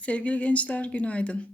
Sevgili gençler günaydın.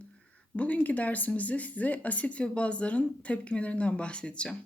Bugünkü dersimizde size asit ve bazların tepkimelerinden bahsedeceğim.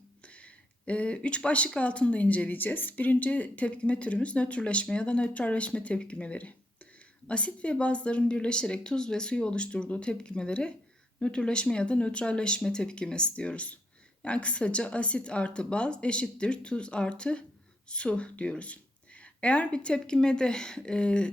Ee, Üç başlık altında inceleyeceğiz. Birinci tepkime türümüz nötrleşme ya da nötralleşme tepkimeleri. Asit ve bazların birleşerek tuz ve suyu oluşturduğu tepkimelere nötrleşme ya da nötralleşme tepkimesi diyoruz. Yani kısaca asit artı baz eşittir tuz artı su diyoruz. Eğer bir tepkimede e,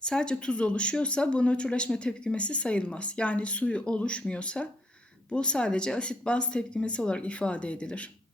sadece tuz oluşuyorsa bu nötrleşme tepkimesi sayılmaz. Yani suyu oluşmuyorsa bu sadece asit baz tepkimesi olarak ifade edilir.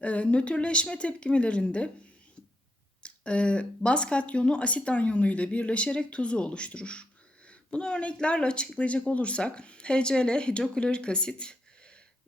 E, nötrleşme tepkimelerinde e, baz katyonu asit anyonu ile birleşerek tuzu oluşturur. Bunu örneklerle açıklayacak olursak HCl hidroklorik asit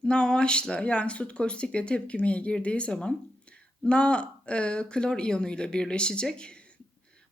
NaOH'la yani sut kaustikle tepkimeye girdiği zaman Na e, klor iyonu ile birleşecek.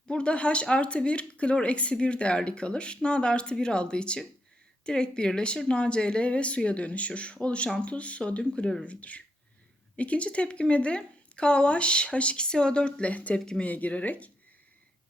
Burada H artı 1 klor eksi 1 değerli kalır. Na artı 1 aldığı için direkt birleşir. NaCl ve suya dönüşür. Oluşan tuz sodyum klorürdür. İkinci tepkimede KOH H2SO4 ile tepkimeye girerek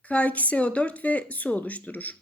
K2SO4 ve su oluşturur.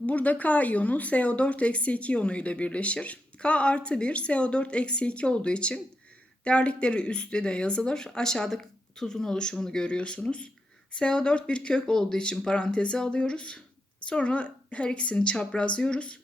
Burada K iyonu CO4 eksi 2 iyonu ile birleşir. K artı 1 CO4 eksi 2 olduğu için değerlikleri üstte de yazılır. Aşağıda tuzun oluşumunu görüyorsunuz. CO4 bir kök olduğu için paranteze alıyoruz. Sonra her ikisini çaprazlıyoruz.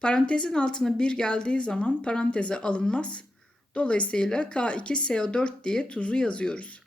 Parantezin altına 1 geldiği zaman paranteze alınmaz. Dolayısıyla K2SO4 diye tuzu yazıyoruz.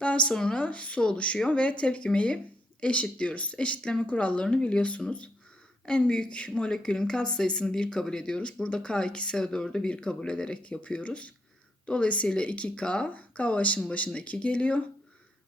Daha sonra su oluşuyor ve tepkimeyi eşitliyoruz. Eşitleme kurallarını biliyorsunuz. En büyük molekülün katsayısını 1 kabul ediyoruz. Burada K2SO4'ü 1 kabul ederek yapıyoruz. Dolayısıyla 2K, KOH'ın başına 2 geliyor.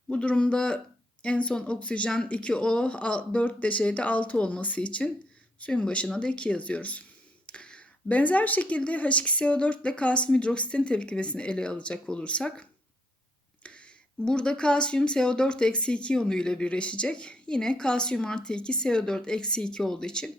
Bu durumda en son oksijen 2O, 4 de şeyde 6 olması için suyun başına da 2 yazıyoruz. Benzer şekilde H2SO4 ile kalsiyum hidroksitin tepkimesini ele alacak olursak burada kalsiyum CO4 eksi 2 iyonu ile birleşecek. Yine kalsiyum artı 2 CO4 eksi 2 olduğu için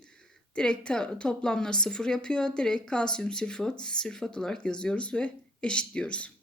direkt toplamları sıfır yapıyor. Direkt kalsiyum sülfat, sülfat olarak yazıyoruz ve eşitliyoruz.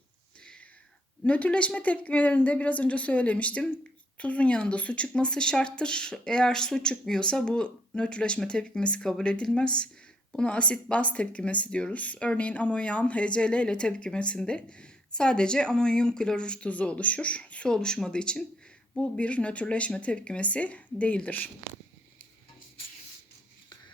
Nötrleşme tepkimelerinde biraz önce söylemiştim. Tuzun yanında su çıkması şarttır. Eğer su çıkmıyorsa bu nötrleşme tepkimesi kabul edilmez. Buna asit baz tepkimesi diyoruz. Örneğin amonyağın HCl ile tepkimesinde sadece amonyum klorür tuzu oluşur. Su oluşmadığı için bu bir nötrleşme tepkimesi değildir.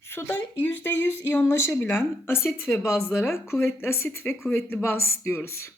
Suda %100 iyonlaşabilen asit ve bazlara kuvvetli asit ve kuvvetli baz diyoruz.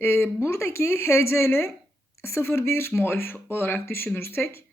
E, buradaki HCl 0,1 mol olarak düşünürsek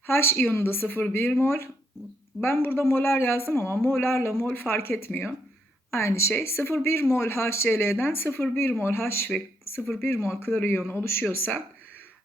H iyonu da 0,1 mol. Ben burada molar yazdım ama molarla mol fark etmiyor. Aynı şey 0,1 mol HCl'den 0,1 mol H ve 0,1 mol klor iyonu oluşuyorsa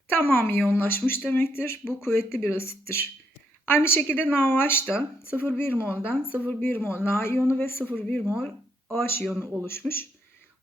tamamı iyonlaşmış demektir. Bu kuvvetli bir asittir. Aynı şekilde NaOH da 0,1 mol'dan 0,1 mol Na iyonu ve 0,1 mol OH iyonu oluşmuş.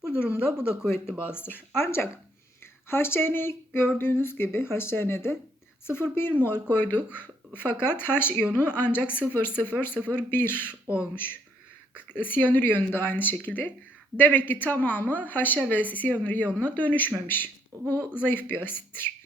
Bu durumda bu da kuvvetli bazdır. Ancak HCn'yi gördüğünüz gibi HCn'de 0,1 mol koyduk. Fakat H iyonu ancak 0,001 olmuş. Siyanür iyonu da aynı şekilde. Demek ki tamamı H'a ve siyanür iyonuna dönüşmemiş. Bu zayıf bir asittir.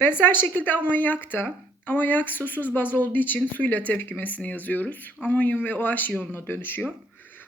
Benzer şekilde amonyak da Amonyak susuz baz olduğu için suyla tepkimesini yazıyoruz. Amonyum ve OH iyonuna dönüşüyor.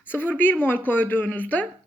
0,1 mol koyduğunuzda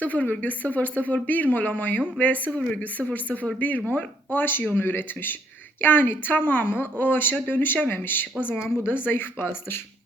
0,001 mol amonyum ve 0,001 mol OH iyonu üretmiş. Yani tamamı OH'a dönüşememiş. O zaman bu da zayıf bazdır.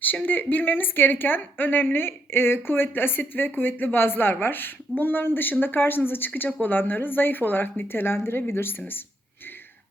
Şimdi bilmemiz gereken önemli e, kuvvetli asit ve kuvvetli bazlar var. Bunların dışında karşınıza çıkacak olanları zayıf olarak nitelendirebilirsiniz.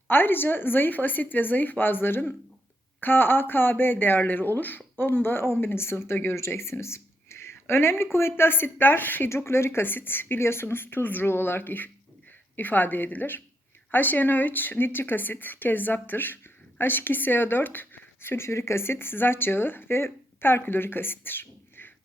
Ayrıca zayıf asit ve zayıf bazların Ka, Kb değerleri olur. Onu da 11. sınıfta göreceksiniz. Önemli kuvvetli asitler hidroklorik asit biliyorsunuz tuzru olarak if ifade edilir. HNO3 nitrik asit kezzaptır. H2SO4 sülfürik asit zat yağı ve perklorik asittir.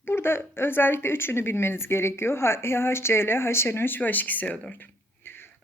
Burada özellikle üçünü bilmeniz gerekiyor. HCl, HNO3 ve H2SO4.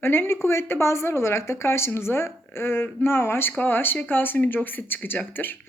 Önemli kuvvetli bazlar olarak da karşımıza e, NaOH, KOH ve kalsiyum hidroksit çıkacaktır.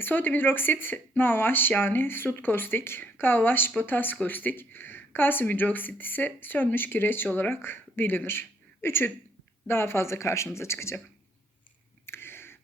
Sodyum hidroksit NaOH yani sut kostik, KOH potas kostik, kalsiyum hidroksit ise sönmüş kireç olarak bilinir. Üçü daha fazla karşımıza çıkacak.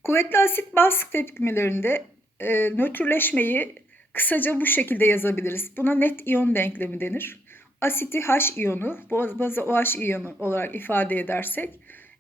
Kuvvetli asit baz tepkimelerinde e, nötrleşmeyi kısaca bu şekilde yazabiliriz. Buna net iyon denklemi denir. Asiti H iyonu, bazı OH iyonu olarak ifade edersek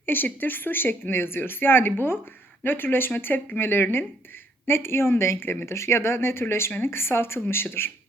eşittir su şeklinde yazıyoruz. Yani bu nötrleşme tepkimelerinin net iyon denklemidir ya da nötrleşmenin kısaltılmışıdır.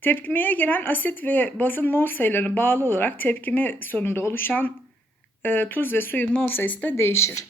Tepkimeye giren asit ve bazın mol sayılarına bağlı olarak tepkime sonunda oluşan e, tuz ve suyun mol sayısı da değişir.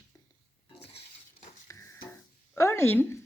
Örneğin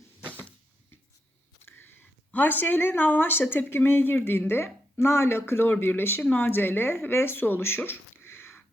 HCl NaOH ile tepkimeye girdiğinde Na ile klor birleşir, NaCl ve su oluşur.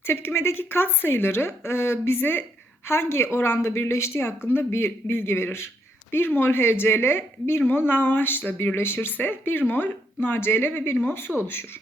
Tepkimedeki kat sayıları e, bize hangi oranda birleştiği hakkında bir bilgi verir. 1 mol HCl 1 mol NaOH ile birleşirse 1 mol NaCl ve 1 mol su oluşur.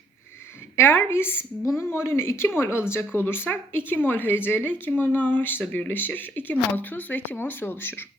Eğer biz bunun molünü 2 mol alacak olursak 2 mol HCl 2 mol NaOH ile birleşir. 2 mol tuz ve 2 mol su oluşur.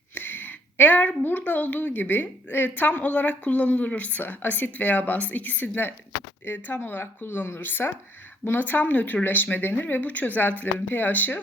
Eğer burada olduğu gibi e, tam olarak kullanılırsa asit veya baz ikisi de e, tam olarak kullanılırsa buna tam nötrleşme denir ve bu çözeltilerin pH'i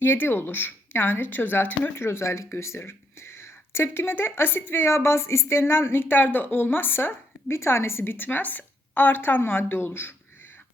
7 olur. Yani çözelti nötr özellik gösterir. Tepkimede asit veya baz istenilen miktarda olmazsa bir tanesi bitmez, artan madde olur.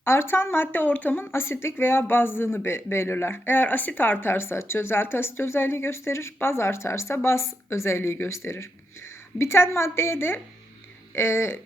Artan madde ortamın asitlik veya bazlığını be belirler. Eğer asit artarsa çözelti asit özelliği gösterir, baz artarsa baz özelliği gösterir. Biten maddeye de e,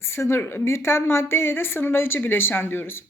sınır biten maddeye de sınırlayıcı bileşen diyoruz.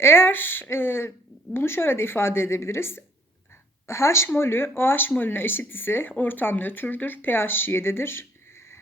Eğer e, bunu şöyle de ifade edebiliriz. H molü OH molüne eşit ise ortam nötrdür. pH 7'dir.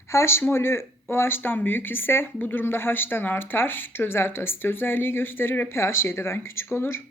H molü OH'dan büyük ise bu durumda H'tan artar. Çözelti asit özelliği gösterir ve pH 7'den küçük olur.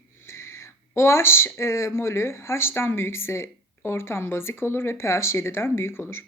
OH e, molü H'dan büyükse ortam bazik olur ve pH 7'den büyük olur.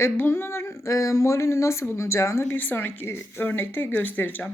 E, bunların e, molünü nasıl bulunacağını bir sonraki örnekte göstereceğim.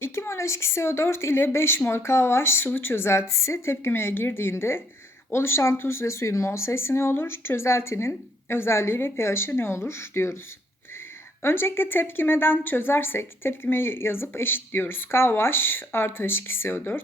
2 mol H2SO4 ile 5 mol KOH sulu çözeltisi tepkimeye girdiğinde oluşan tuz ve suyun mol sayısı ne olur? Çözeltinin özelliği ve pH'i ne olur diyoruz. Öncelikle tepkimeden çözersek tepkimeyi yazıp eşitliyoruz. KOH artı H2SO4.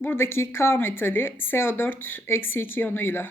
Buradaki K metali CO4 eksi 2 iyonuyla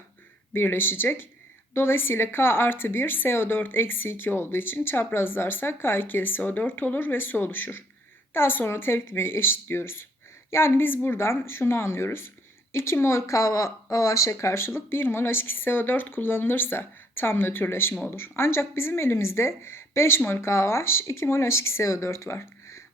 birleşecek. Dolayısıyla K artı 1 CO4 eksi 2 olduğu için çaprazlarsa K2SO4 olur ve su oluşur. Daha sonra tepkimeyi eşitliyoruz. Yani biz buradan şunu anlıyoruz. 2 mol KOH'a karşılık 1 mol H2SO4 kullanılırsa tam nötrleşme olur. Ancak bizim elimizde 5 mol KOH, 2 mol H2SO4 var.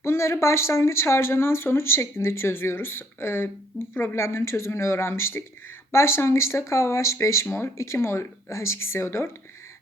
Bunları başlangıç harcanan sonuç şeklinde çözüyoruz. Ee, bu problemlerin çözümünü öğrenmiştik. Başlangıçta KOH 5 mol, 2 mol H2SO4.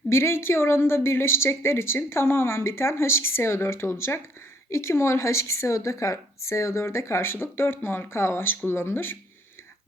1'e 2 oranında birleşecekler için tamamen biten H2SO4 olacak. 2 mol H2SO4'e karşılık 4 mol KOH kullanılır.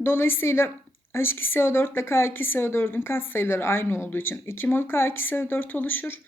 Dolayısıyla H2SO4 ile K2SO4'ün katsayıları aynı olduğu için 2 mol K2SO4 oluşur.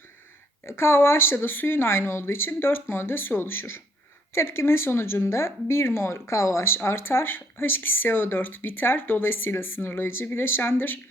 KOH ile de suyun aynı olduğu için 4 mol de su oluşur. Tepkime sonucunda 1 mol KOH artar, H2SO4 biter. Dolayısıyla sınırlayıcı bileşendir.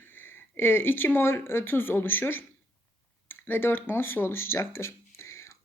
2 e, mol e, tuz oluşur ve 4 mol su oluşacaktır.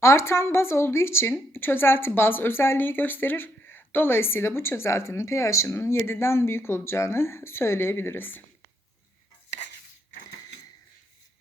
Artan baz olduğu için çözelti baz özelliği gösterir. Dolayısıyla bu çözeltinin pH'ının 7'den büyük olacağını söyleyebiliriz.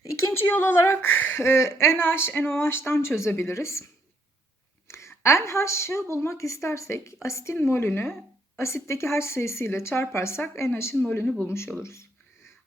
İkinci yol olarak e, NH, NOH'dan çözebiliriz. NH'ı bulmak istersek asitin molünü asitteki H sayısıyla çarparsak NH'ın molünü bulmuş oluruz.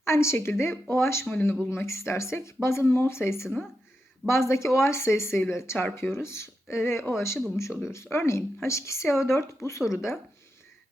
Aynı şekilde OH molünü bulmak istersek bazın mol sayısını bazdaki OH sayısıyla çarpıyoruz ve OH'ı bulmuş oluyoruz. Örneğin H2SO4 bu soruda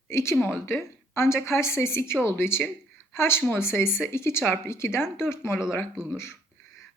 2 moldü. Ancak H sayısı 2 olduğu için H mol sayısı 2 çarpı 2'den 4 mol olarak bulunur.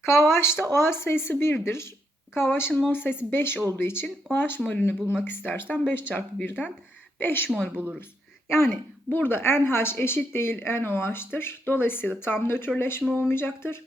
KOH'da OH sayısı 1'dir. KOH'ın mol sayısı 5 olduğu için OH molünü bulmak istersen 5 çarpı 1'den 5 mol buluruz. Yani burada NH eşit değil NOH'tır. Dolayısıyla tam nötrleşme olmayacaktır.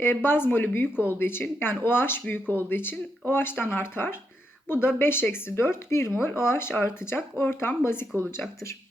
E, baz molü büyük olduğu için yani OH büyük olduğu için OH'dan artar. Bu da 5 eksi 4 1 mol OH artacak. Ortam bazik olacaktır.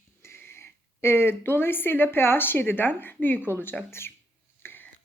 E, dolayısıyla pH 7'den büyük olacaktır.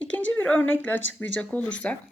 İkinci bir örnekle açıklayacak olursak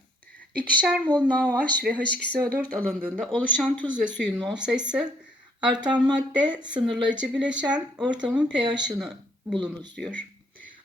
ikişer mol NaOH ve H2SO4 alındığında oluşan tuz ve suyun mol sayısı artan madde sınırlayıcı bileşen ortamın pH'ını bulunuz diyor.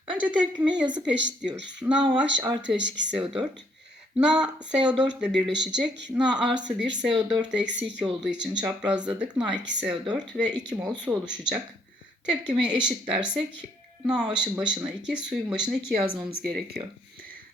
Önce tepkimeyi yazıp eşitliyoruz. NaOH artı H2SO4. Na CO4 ile birleşecek. Na artı 1 CO4 eksi 2 olduğu için çaprazladık. Na 2 CO4 ve 2 mol su oluşacak. Tepkimeyi eşitlersek NaOH'ın başına 2, suyun başına 2 yazmamız gerekiyor.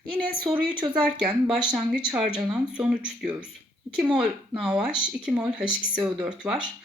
Yine soruyu çözerken başlangıç harcanan sonuç diyoruz. 2 mol NaOH, 2 mol H2SO4 var.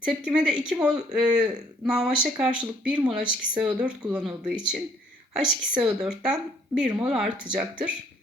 Tepkimede 2 mol e, NaOH'a karşılık 1 mol H2SO4 kullanıldığı için H2SO4'ten 1 mol artacaktır.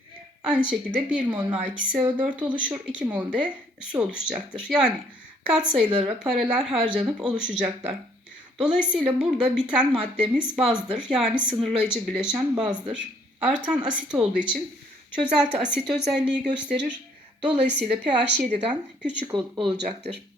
Aynı şekilde 1 mol Na2SO4 oluşur, 2 mol de su oluşacaktır. Yani katsayılara paralel harcanıp oluşacaklar. Dolayısıyla burada biten maddemiz bazdır. Yani sınırlayıcı bileşen bazdır. Artan asit olduğu için çözelti asit özelliği gösterir. Dolayısıyla pH 7'den küçük ol- olacaktır.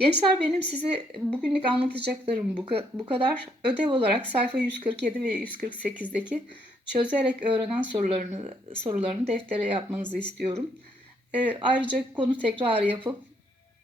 Gençler benim size bugünlük anlatacaklarım bu, bu kadar. Ödev olarak sayfa 147 ve 148'deki çözerek öğrenen sorularını sorularını deftere yapmanızı istiyorum. Ee, ayrıca konu tekrar yapıp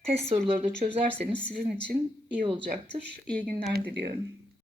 test soruları da çözerseniz sizin için iyi olacaktır. İyi günler diliyorum.